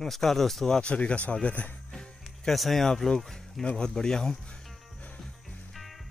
नमस्कार दोस्तों, आप सभी का स्वागत है। कैसे हैं आप लोग? मैं बहुत बढ़िया हूँ।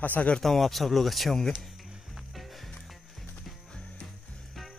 आशा करता हूँ आप सब लोग अच्छे होंगे।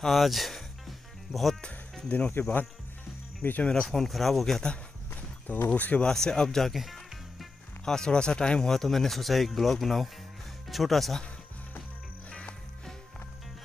आज बहुत दिनों के बाद बीच में मेरा फ़ोन ख़राब हो गया था तो उसके बाद से अब जाके आज थोड़ा सा टाइम हुआ तो मैंने सोचा एक ब्लॉग बनाऊँ छोटा सा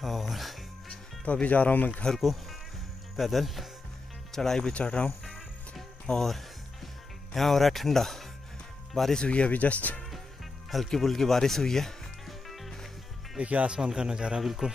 और तो अभी जा रहा हूँ मैं घर को, पैदल, चढ़ाई भी चढ़ रहा हूँ। और यहाँ हो रहा है ठंडा। बारिश हुई है अभी जस्ट हल्की फुल्की बारिश हुई है। देखिए आसमान का नज़ारा बिल्कुल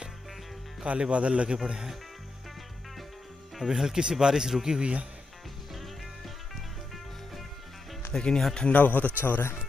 काले बादल लगे पड़े हैं। अभी हल्की सी बारिश रुकी हुई है। लेकिन यहाँ ठंडा बहुत अच्छा हो रहा है।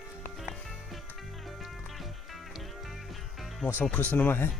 मौसम खुशनुमा है।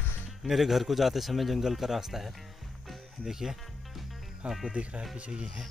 मेरे घर को जाते समय जंगल का रास्ता है। देखिए, आपको दिख रहा है पीछे ये है।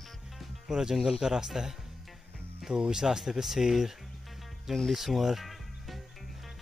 पूरा जंगल का रास्ता है। तो इस रास्ते पे शेर, जंगली सुअर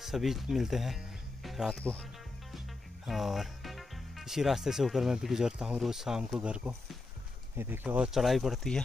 सभी मिलते हैं रात को। और इसी रास्ते से होकर मैं भी गुजरता हूँ रोज़ शाम को घर को। ये देखिए, और चढ़ाई पड़ती है।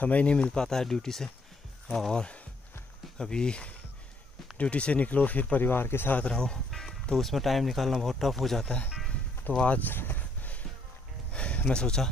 समय नहीं मिल पाता है ड्यूटी से। और कभी ड्यूटी से निकलो, फिर परिवार के साथ रहो तो उसमें टाइम निकालना बहुत टफ हो जाता है। तो आज मैं सोचा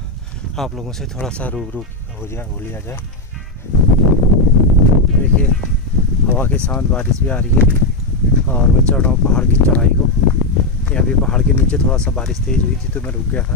आप लोगों से थोड़ा सा रूब हो लिया हो लिया जाए देखिए, हवा के साथ बारिश भी आ रही है और मैं चढ़ रहा हूँ पहाड़ की चढ़ाई को। ये अभी पहाड़ के नीचे थोड़ा सा बारिश तेज़ हुई थी तो मैं रुक गया था।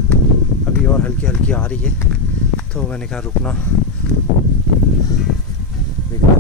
अभी और हल्की हल्की आ रही है तो मैंने कहा रुकना। देखिए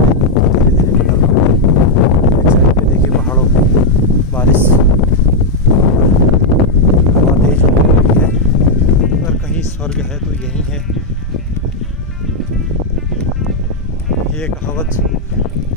ये कहावत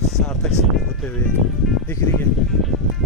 सार्थक सिद्ध होते हुए दिख रही है।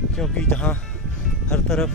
क्योंकि जहाँ हर तरफ़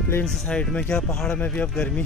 प्लेन साइड में क्या पहाड़ में भी अब गर्मी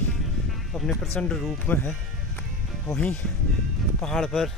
अपने प्रचंड रूप में है, वहीं पहाड़ पर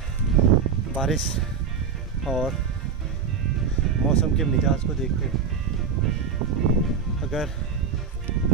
बारिश और मौसम के मिजाज को देखते हुए। अगर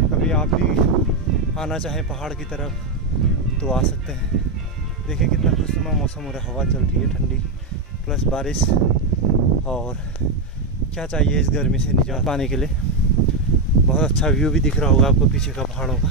कभी आप भी आना चाहें पहाड़ की तरफ़ तो आ सकते हैं। देखिए कितना खुशनुमा मौसम हो रहा है, हवा चल रही है ठंडी प्लस बारिश। और क्या चाहिए इस गर्मी से निजात पाने के लिए? बहुत अच्छा व्यू भी दिख रहा होगा आपको पीछे का पहाड़ों का।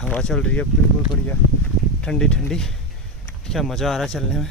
हवा चल रही है बिल्कुल बढ़िया, ठंडी ठंडी। क्या मज़ा आ रहा है चलने में।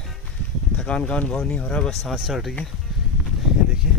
थकान का अनुभव नहीं हो रहा, बस सांस चल रही है। देखिए।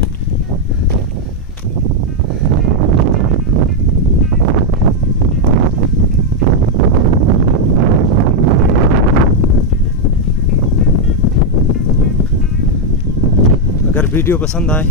अगर वीडियो पसंद आए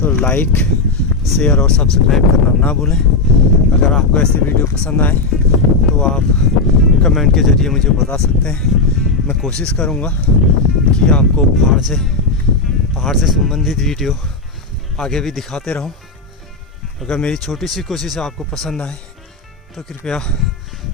तो लाइक शेयर और सब्सक्राइब करना ना भूलें। अगर आपको ऐसी वीडियो पसंद आए तो आप कमेंट के ज़रिए मुझे बता सकते हैं। मैं कोशिश करूँगा कि आपको पहाड़ से पहाड़ से संबंधित वीडियो आगे भी दिखाते रहूँ। अगर मेरी छोटी सी कोशिश आपको पसंद आए तो कृपया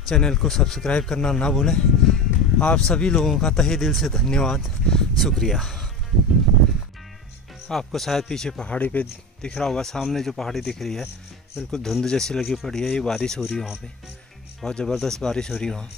चैनल को सब्सक्राइब करना ना भूलें। आप सभी लोगों का तहे दिल से धन्यवाद। शुक्रिया। आपको शायद पीछे पहाड़ी पे दिख रहा होगा, सामने जो पहाड़ी दिख रही है, बिल्कुल धुंध जैसी लगी पड़ी है, ये बारिश हो रही है वहाँ पे। बहुत ज़बरदस्त बारिश हो रही है वहाँ।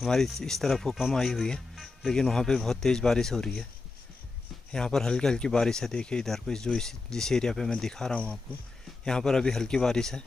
हमारी इस तरफ़ को कम आई हुई है, लेकिन वहाँ पे बहुत तेज़ बारिश हो रही है। यहाँ पर हल्की हल्की बारिश है, देखिए इधर को जो इस, जिस एरिया पे मैं दिखा रहा हूँ आपको, यहाँ पर अभी हल्की बारिश है।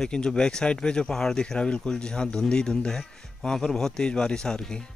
लेकिन जो बैक साइड पे जो पहाड़ दिख रहा है, बिल्कुल जहाँ धुंध ही धुंध है, वहाँ पर बहुत तेज़ बारिश आ रही है।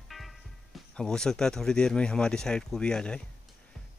अब हो सकता है थोड़ी देर में हमारी साइड को भी आ जाए।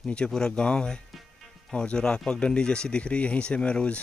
नीचे पूरा गाँव है और जो राह पगडंडी जैसी दिख रही है, यहीं से मैं रोज़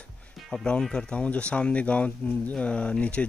अप डाउन करता हूँ। जो सामने गाँव नीचे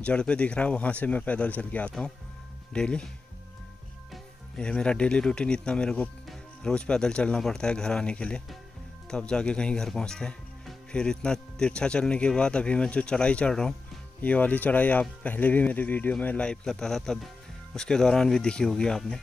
जड़ पे दिख रहा है, वहाँ से मैं पैदल चल के आता हूँ डेली। यह मेरा डेली रूटीन, इतना मेरे को रोज़ पैदल चलना पड़ता है घर आने के लिए। तब जाके कहीं घर पहुँचते हैं। फिर इतना तिरछा चलने के बाद अभी मैं जो चढ़ाई चढ़ रहा हूँ, ये वाली चढ़ाई आप पहले भी मेरे वीडियो में लाइव करता था, तब उसके दौरान भी दिखी होगी आपने।